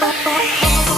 Bye. Bye.